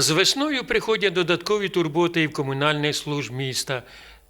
З весною приходять додаткові турботи і в комунальних служб міста.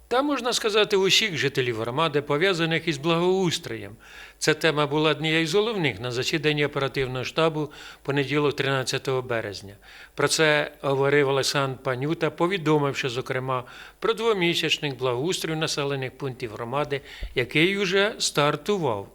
Та можна сказати усіх жителів громади, пов'язаних із благоустроєм. Ця тема була однією з головних на засіданні оперативного штабу понеділок 13 березня. Про це говорив Олександр Панюта, повідомивши, зокрема, про двомісячник благоустрою населених пунктів громади, який уже стартував.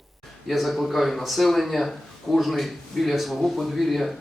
Я закликаю населення, кожний біля свого подвір'я,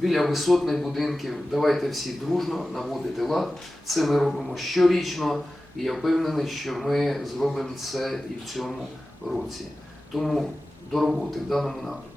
біля висотних будинків. Давайте всі дружно наводити лад. Це ми робимо щорічно, і я впевнений, що ми зробимо це і в цьому році. Тому до роботи в даному напрямку.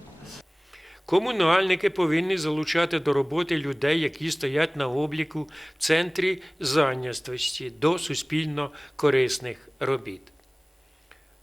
Комунальники повинні залучати до роботи людей, які стоять на обліку в центрі зайнятості до суспільно корисних робіт.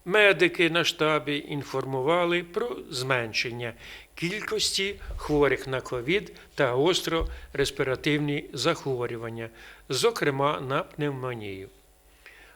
Медики на штабі інформували про зменшення кількості хворих на ковід та гостро-респіративні захворювання, зокрема на пневмонію.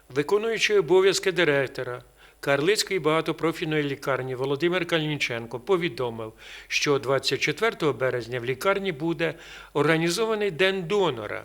Виконуючий обов'язки директора Карлицької багатопрофільної лікарні Володимир Калінченко повідомив, що 24 березня в лікарні буде організований День донора.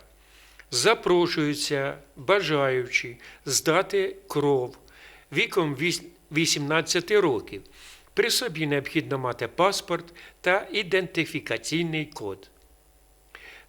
Запрошуються бажаючі здати кров віком 18 років. При собі необхідно мати паспорт та ідентифікаційний код.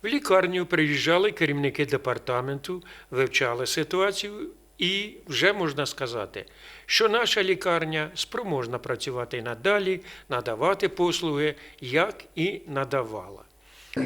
В лікарню приїжджали керівники департаменту, вивчали ситуацію, і вже можна сказати, що наша лікарня спроможна працювати надалі, надавати послуги, як і надавала.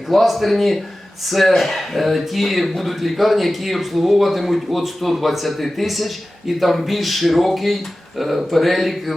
Кластерні це е, ті будуть лікарні, які обслуговуватимуть від 120 тисяч, і там більш широкий е, перелік е,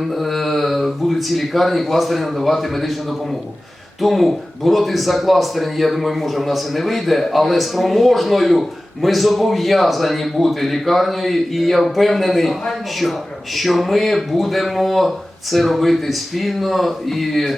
будуть ці лікарні кластерні надавати медичну допомогу. Тому боротись за кластерні, я думаю, може в нас і не вийде, але спроможною ми зобов'язані бути лікарнею, і я впевнений, що, що ми будемо це робити спільно і е,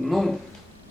ну.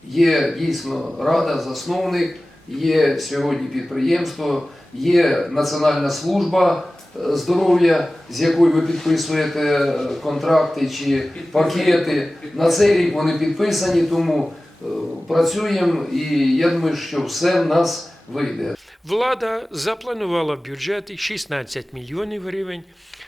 Є дійсно рада, засновник, є сьогодні підприємство, є Національна служба е, здоров'я, з якою ви підписуєте е, контракти чи пакети. На цей рік вони підписані, тому е, працюємо і я думаю, що все в нас вийде. Влада запланувала в бюджеті 16 мільйонів гривень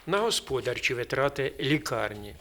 на господарчі витрати лікарні.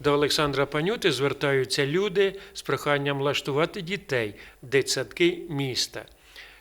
До Олександра Панюти звертаються люди з проханням влаштувати дітей в дитсадки міста.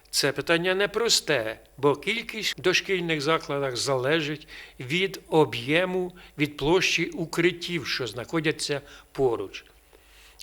Це питання непросте, бо кількість в дошкільних закладах залежить від об'єму, від площі укриттів, що знаходяться поруч.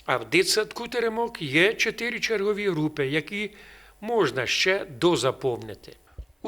А в дитсадку Теремок є чотири чергові групи, які можна ще дозаповнити.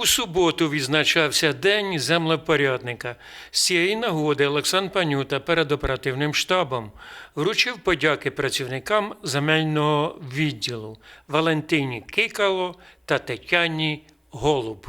У суботу відзначався День землепорядника. З цієї нагоди Олександр Панюта перед оперативним штабом вручив подяки працівникам земельного відділу Валентині Кикало та Тетяні Голуб.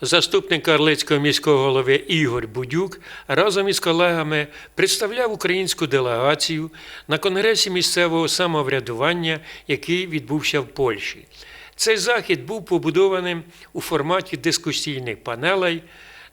Заступник Карлицького міського голови Ігор Будюк разом із колегами представляв українську делегацію на конгресі місцевого самоврядування, який відбувся в Польщі. Цей захід був побудованим у форматі дискусійних панелей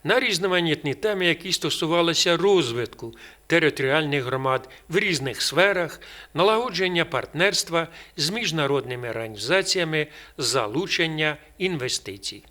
на різноманітні теми, які стосувалися розвитку територіальних громад в різних сферах, налагодження партнерства з міжнародними організаціями, залучення інвестицій.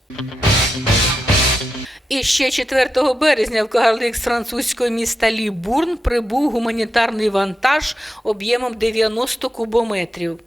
І ще 4 березня в Кагарлик з французького міста Лібурн прибув гуманітарний вантаж об'ємом 90 кубометрів.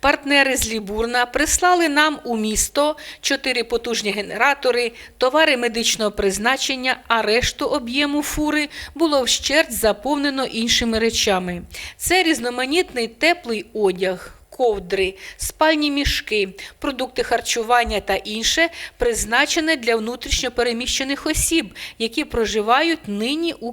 Партнери з Лібурна прислали нам у місто чотири потужні генератори, товари медичного призначення, а решту об'єму фури було вщерть заповнено іншими речами. Це різноманітний теплий одяг ковдри, спальні мішки, продукти харчування та інше призначене для внутрішньопереміщених осіб, які проживають нині у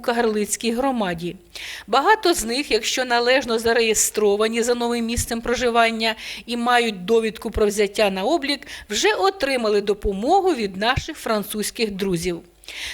Кагарлицькій громаді. Багато з них, якщо належно зареєстровані за новим місцем проживання і мають довідку про взяття на облік, вже отримали допомогу від наших французьких друзів.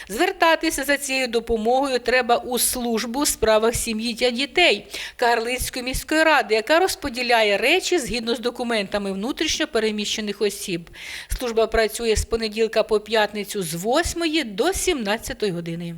Звертатися за цією допомогою треба у службу у справах сім'ї та дітей Кагарлицької міської ради, яка розподіляє речі згідно з документами внутрішньо переміщених осіб. Служба працює з понеділка по п'ятницю з 8 до 17 години.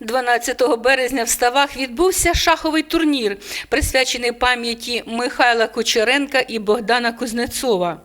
12 березня в Ставах відбувся шаховий турнір, присвячений пам'яті Михайла Кучеренка і Богдана Кузнецова.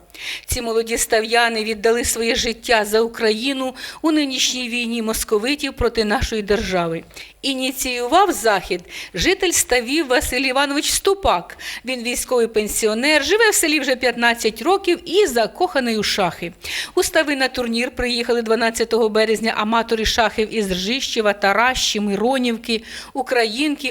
Ці молоді став'яни віддали своє життя за Україну у нинішній війні московитів проти нашої держави. Ініціював захід житель ставів Василь Іванович Ступак. Він військовий пенсіонер, живе в селі вже 15 років і закоханий у шахи. У стави на турнір приїхали 12 березня аматори шахів із Ржищева, Таращі, Миронівки, Українки,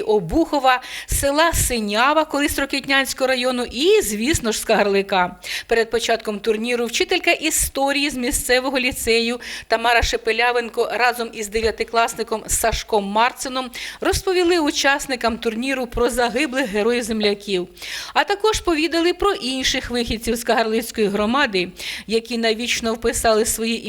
Обухова, села Синява, колись Рокітнянського району і, звісно ж, Скагарлика. Перед початком турніру вчителька історії з місцевого ліцею Тамара Шепелявенко разом із дев'ятикласником Сашком Марцином розповіли учасникам турніру про загиблих героїв земляків, а також повідали про інших вихідців з Кагарлицької громади, які навічно вписали свої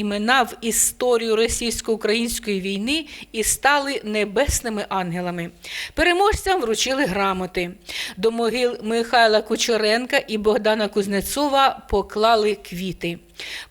імена в історію російсько-української війни і стали небесними ангелами. Переможцям вручили грамоти. До могил Михайла Кучеренка і Богдана Кузнецова поклали квіти.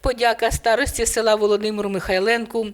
Подяка старості села Володимиру Михайленку,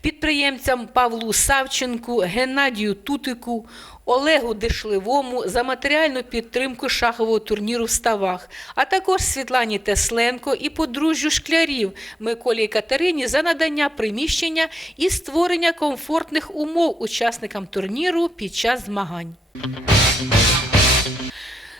підприємцям Павлу Савченку, Геннадію Тутику, Олегу Дишливому за матеріальну підтримку шахового турніру в ставах, а також Світлані Тесленко і подружжю шклярів Миколі і Катерині за надання приміщення і створення комфортних умов учасникам турніру під час змагань.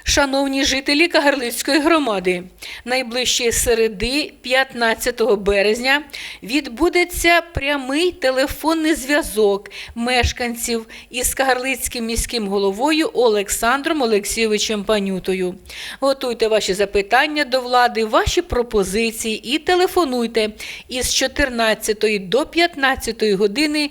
Шановні жителі Кагарлицької громади, найближчої середи, 15 березня, відбудеться прямий телефонний зв'язок мешканців із Кагарлицьким міським головою Олександром Олексійовичем Панютою. Готуйте ваші запитання до влади, ваші пропозиції і телефонуйте із 14 до 15 години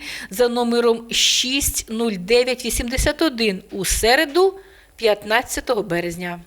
за номером 60981 у середу 15 березня.